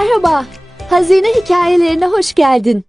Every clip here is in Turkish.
Merhaba, hazine hikayelerine hoş geldin.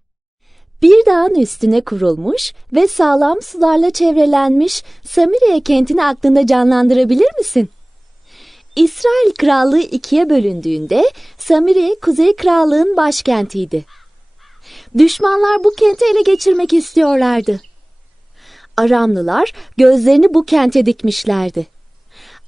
Bir dağın üstüne kurulmuş ve sağlam sularla çevrelenmiş Samiriye kentini aklında canlandırabilir misin? İsrail Krallığı ikiye bölündüğünde Samiriye Kuzey Krallığın başkentiydi. Düşmanlar bu kenti ele geçirmek istiyorlardı. Aramlılar gözlerini bu kente dikmişlerdi.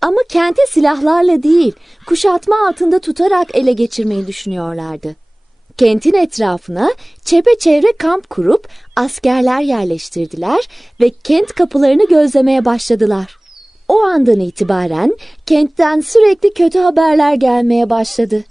Ama kenti silahlarla değil, kuşatma altında tutarak ele geçirmeyi düşünüyorlardı. Kentin etrafına çepeçevre kamp kurup askerler yerleştirdiler ve kent kapılarını gözlemeye başladılar. O andan itibaren kentten sürekli kötü haberler gelmeye başladı.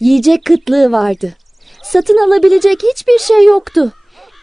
Yiyecek kıtlığı vardı. Satın alabilecek hiçbir şey yoktu.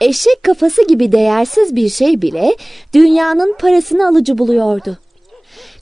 Eşek kafası gibi değersiz bir şey bile dünyanın parasını alıcı buluyordu.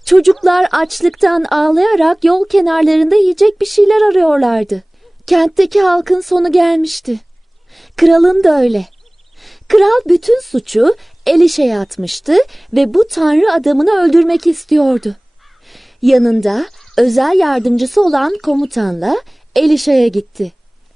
Çocuklar açlıktan ağlayarak yol kenarlarında yiyecek bir şeyler arıyorlardı. Kentteki halkın sonu gelmişti. Kralın da öyle. Kral bütün suçu Elişe'ye atmıştı ve bu tanrı adamını öldürmek istiyordu. Yanında özel yardımcısı olan komutanla Elişa'ya gitti.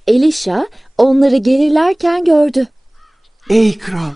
Elişa onları gelirlerken gördü. Ey kral!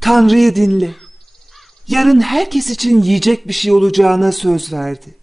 Tanrı'yı dinle. Yarın herkes için yiyecek bir şey olacağına söz verdi.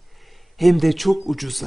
Hem de çok ucuza.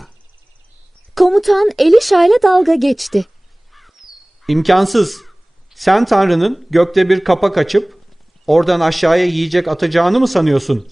Komutan Elişa ile dalga geçti. İmkansız. Sen Tanrı'nın gökte bir kapak açıp oradan aşağıya yiyecek atacağını mı sanıyorsun?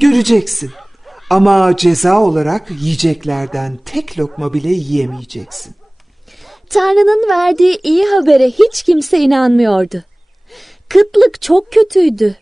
Göreceksin. Ama ceza olarak yiyeceklerden tek lokma bile yiyemeyeceksin. Tanrı'nın verdiği iyi habere hiç kimse inanmıyordu. Kıtlık çok kötüydü.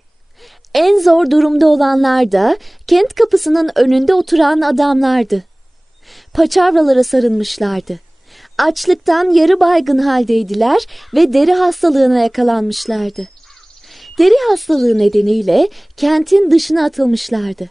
En zor durumda olanlar da kent kapısının önünde oturan adamlardı. Paçavralara sarılmışlardı. Açlıktan yarı baygın haldeydiler ve deri hastalığına yakalanmışlardı. Deri hastalığı nedeniyle kentin dışına atılmışlardı.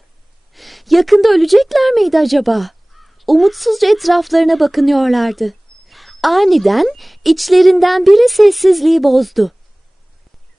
Yakında ölecekler miydi acaba? Umutsuzca etraflarına bakınıyorlardı. Aniden içlerinden biri sessizliği bozdu.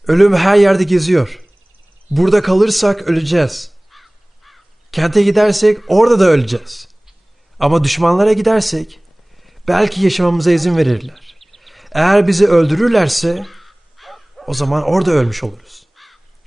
Ölüm her yerde geziyor. Burada kalırsak öleceğiz. Kente gidersek orada da öleceğiz. Ama düşmanlara gidersek belki yaşamamıza izin verirler. Eğer bizi öldürürlerse o zaman orada ölmüş oluruz.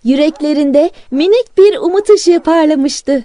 Yüreklerinde minik bir umut ışığı parlamıştı.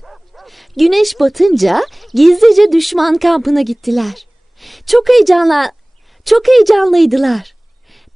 Güneş batınca gizlice düşman kampına gittiler. Çok heyecanla, çok heyecanlıydılar.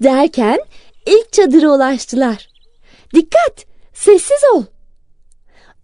Derken ilk çadıra ulaştılar. Dikkat.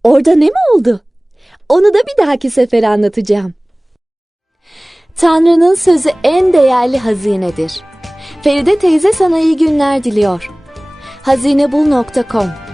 Orada ne mi oldu? Onu da bir dahaki sefer anlatacağım. Tanrı'nın sözü en değerli hazinedir. Feride teyze sana iyi günler diliyor. hazinebul.com